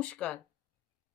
নমস্কার।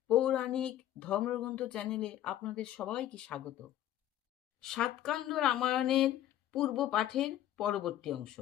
পৌরাণিক ধর্মগ্রন্থ চ্যানেলে আপনাদের সবাইকে স্বাগত। সাতকাণ্ড রামায়ণের পূর্ব পাঠের পরবর্তী অংশ।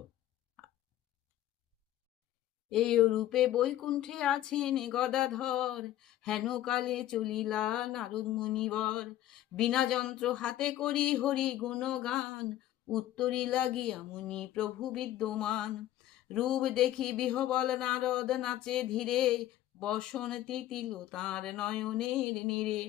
এই রূপে বৈকুণ্ঠে আছেন গদাধর, হেন কালে চলিলা নারদ মুনিবর। বিনা যন্ত্র হাতে করি হরি গুণগান, উত্তরি লাগিয়া মুনি প্রভু বিদ্যমান। রূপ দেখি বিহবল নারদ নাচে ধীরে বসন তিতিল তার নয়নের নীরে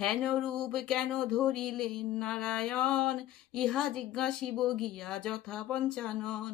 হেন রূপ কেন ধরিলেন নারায়ণ? ইহা জিজ্ঞাসিব গিয়া যথা পঞ্চানন।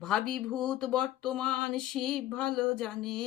ভাবিভূত বর্তমান শিব ভালো জানে,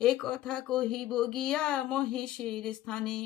এ কথা কহিব গিয়া মহেশের স্থানে।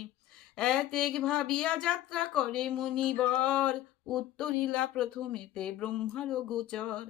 এতেক ভাবিয়া যাত্রা করে মুনিবর, উত্তরিলা প্রথমেতে ব্রহ্মার গোচর।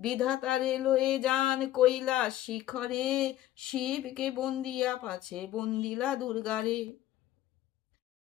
বিধাতারে লয়ে যান কৈলাস শিখরে, শিবকে বন্দিয়া পাছে বন্দিলা দুর্গারে।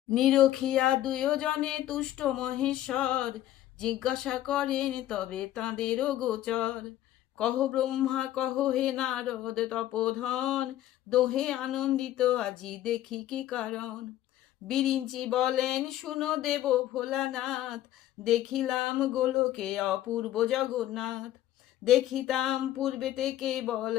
নিরখিয়া দুয়োজনে তুষ্ট মহেশ্বর, জিজ্ঞাসা করেন, তবে তাঁদেরও গোচর? কহ ব্রহ্মা, কহ হে নারদ তপোধন, দোহে আনন্দিত আজি দেখি কি কারণ? বিরিঞ্চি বলেন, শুনো দেব ভোলানাথ, দেখিলাম গোলকে অপূর্ব জগন্নাথ। দেখিতাম পূর্বেতে কেবল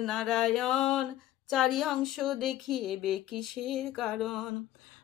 নারায়ণ। চারি অংশ দেখিয়ে কিসের কারণ?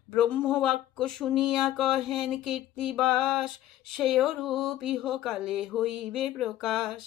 ব্রহ্মবাক্য শুনিয়া কহেন কীর্তিবাস সেই রূপ ইহকালে হইবে প্রকাশ।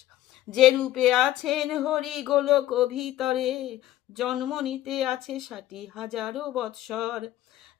যে রূপে আছেন হরি গোলক ভিতরে, জন্ম নিতে আছে ষাটি হাজারো বৎসর।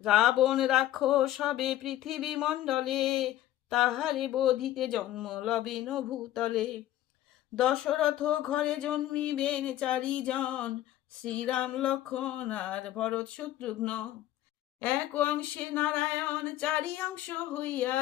রাবণ রাখো সবে পৃথিবী মণ্ডলে তাহারে বোধিতে জন্ম লবেন ভূতলে দশরথ ঘরে জন্মিবেন চারিজন। শ্রীরাম লক্ষণ আর ভরত শত্রুঘ্ন। এক অংশে নারায়ণ, চারি অংশ হইয়া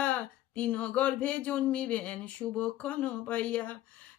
তিন গর্ভে জন্মিবেন শুভক্ষণ পাইয়া।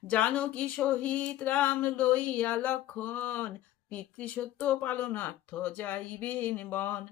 জানকী সহিত রাম লইয়া লক্ষণ পিতৃসত্য পালনার্থ যাইবেন বন।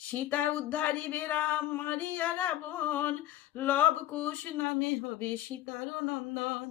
সীতা উদ্ধারিবে রাম, মারিয়া রাবণ লব কুশ নামে হবে সীতার নন্দন।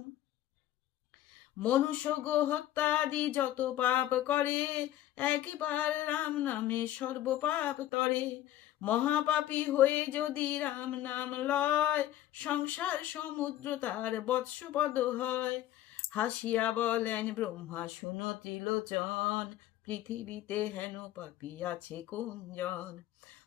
মনুষ্য গো হত্যাদি যত পাপ করে, একবার রাম নামে সর্বপাপ তরে। মহাপাপী হয়ে যদি রাম নাম লয়, সংসার সমুদ্র তার বৎসপদ হয়। হাসিয়া বলেন, ব্রহ্মা শুনো ত্রিলোচন, পৃথিবীতে হেন পাপী আছে কোনজন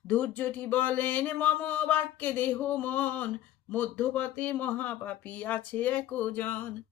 ধৈর্যটি বলেন, মম বাক্যে দেহ মন, মধ্যপথে মহাপাপী আছে একজন।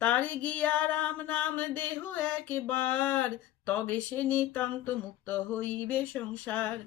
তারে গিয়া রাম নাম দেহ একবার, তবে সে নিতান্ত মুক্ত হইবে সংসার।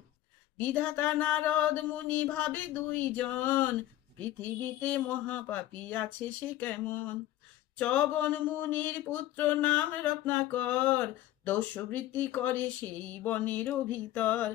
বিধাতা নারদ মুনি ভাবে দুইজন, পৃথিবীতে মহাপাপী আছে সে কেমন? চবন মুনির পুত্র নাম রত্নাকর দস্যবৃত্তি করে সেই বনের ভিতর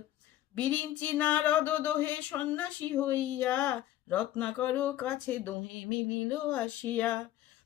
বিরিঞ্চি নারদ দোহে সন্ন্যাসী হইয়া রত্নাকর কাছে দোহে মিলিল আসিয়া।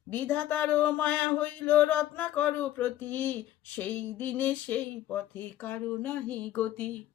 বিধাতারও মায়া হইল রত্নাকর প্রতি। সেই দিনে সেই পথে কারও নাহি গতি।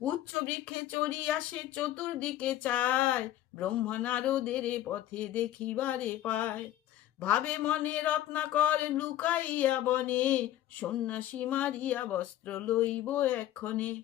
উচ্চ বৃক্ষে চড়ি আসে চতুর্দিকে চায়, ব্রহ্মা নারদের পথে দেখিবারে পায়। ভাবে মনে রত্নাকর লুকাইয়া বনে, সন্ন্যাসী মারিয়া বস্ত্র লইব এক্ষণে।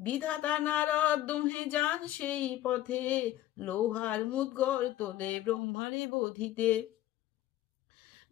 বিধাতা নারদ দুহে যান সেই পথে, লোহার মুদগর তোলে ব্রহ্মারে বোধিতে।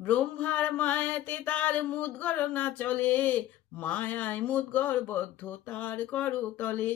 ব্রহ্মার মায়াতে তার মুদগর না চলে, মায়ায় মুদগর বদ্ধ তার করো তলে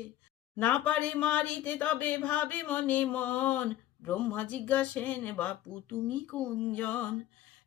না পারে মারিতে তবে ভাবে মনে মন, ব্রহ্মা জিজ্ঞাসেন, বাপু, তুমি কোনজন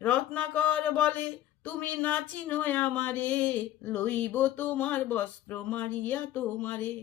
রত্নাকর বলে, তুমি নাচিন আমারে, লইব তোমার বস্ত্র মারিয়া তোমারে।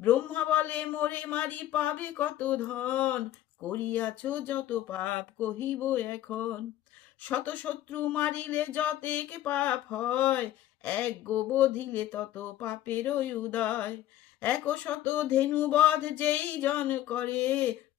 ব্রহ্মা বলে, মোরে মারি পাবে কত ধন, করিয়াছ যত পাপ কহিব এখন। শত শত্রু মারিলে যতেক পাপ হয়, এক গোবধিলে তত পাপের উদয়। এক শত ধেনুবধ যেই জন করে,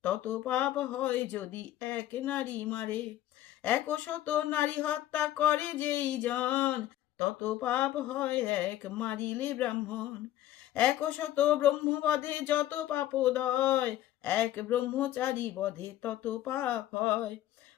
তত পাপ হয় যদি এক নারী মারে। এক শত নারী হত্যা করে যেই জন, তত পাপ হয় এক মারিলে ব্রাহ্মণ। এক শত ব্রহ্মবধে যত পাপোদয়, এক ব্রহ্মচারী বধে তত পাপ হয়।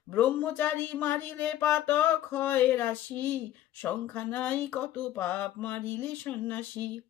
ব্রহ্মচারী মারিলে পাতক হয় রাশি, সংখ্যা নাই কত পাপ মারিলে সন্ন্যাসী।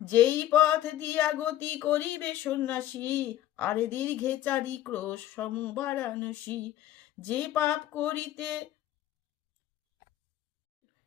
যেই পথ দিয়া গতি করিবে সন্ন্যাসী, আরে দীর্ঘে চারি ক্রোশ সম বারাণসী। যে পাপ করিতে,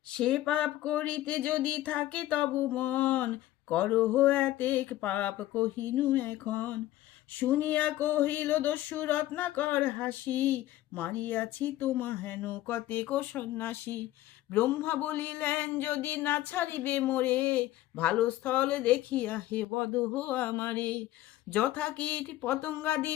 সে পাপ করিতে যদি থাকে তবু মন, করহ এতেক পাপ কহিনু এখন। শুনিয়া কহিল, দস্যু, রত্নাকর হাসি মারিয়াছি তোমা হেন কতে কতেক সন্ন্যাসী। ব্রহ্মা বলিলেন, যদি না ছাড়িবে মোরে, ভালো স্থল দেখিয়া হে বদহ আমারে। যথা কীট পতঙ্গাদি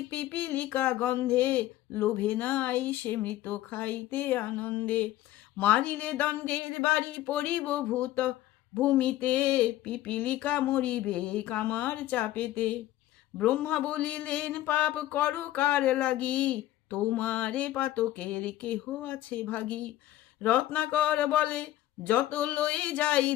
পিপিলিকা গন্ধে, লোভে নাই সে মৃত খাইতে আনন্দে। মারিলে দণ্ডের বাড়ি পড়িব ভূত, ভূমিতে পিপিলিকা মরিবে কামার চাপেতে। ব্রহ্মা বলিলেন, পাপ করো, কার লাগি? তোমারে পাতকের কেহ আছে ভাগি? রত্নাকর বলে, যত লয়ে যাই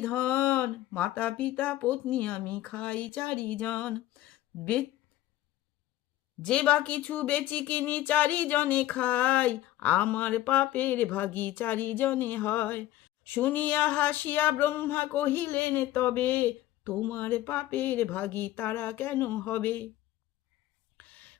ধন মাতা পিতা পত্নী আমি খাই চারিজন। যে বা কিছু বেচি কিনি চারিজনে খাই, আমার পাপের ভাগি চারিজনে হয়। শুনিয়া হাসিয়া ব্রহ্মা কহিলেন, তবে তোমার পাপের ভাগী তারা কেন হবে?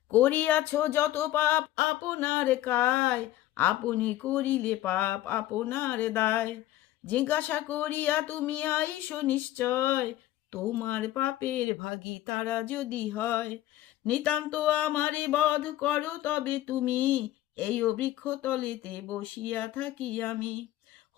করিয়াছ যত পাপ আপনার কায়, আপনি করিলে পাপ আপনার দায়। জিজ্ঞাসা করিয়া তুমি আইস নিশ্চয়, তোমার পাপের ভাগী তারা যদি হয়। নিতান্ত আমারে বধ করো তবে তুমি, এই বৃক্ষ তলেতে বসিয়া থাকি আমি।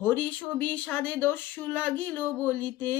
হরি ছবি সাদে দস্যু লাগিল বলিতে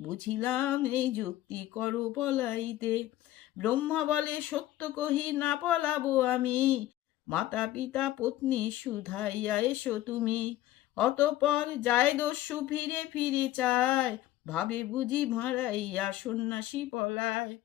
বুঝিলাম এই যুক্তি করো পলাইতে ব্রহ্মা বলে সত্য কহি না পলাবো আমি। মাতা পিতা পত্নী সুধাইয়া এসো তুমি। অতপর যায় দস্যু ফিরে ফিরে চায়। ভাবে বুঝি ভাড়াইয়া সন্ন্যাসী পলায়।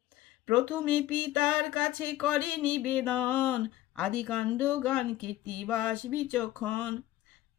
প্রথমে পিতার কাছে করে নিবেদন। আদিকাণ্ড গান কীর্তিবাস বিচক্ষণ।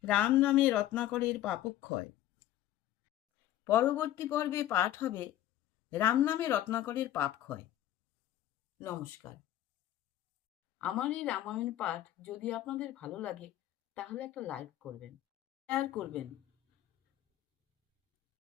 রাম নামে রত্নাকরের পাপক্ষয়। পরবর্তী পর্বে পাঠ হবে রাম নামে রত্নাকরের পাপ ক্ষয়। নমস্কার। আমার এই রামায়ণ পাঠ যদি আপনাদের ভালো লাগে, তাহলে একটা লাইক করবেন, শেয়ার করবেন।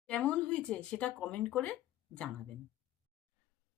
কেমন হয়েছে সেটা কমেন্ট করে জানাবেন।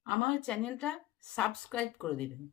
আমার চ্যানেলটা সাবস্ক্রাইব করে দেবেন।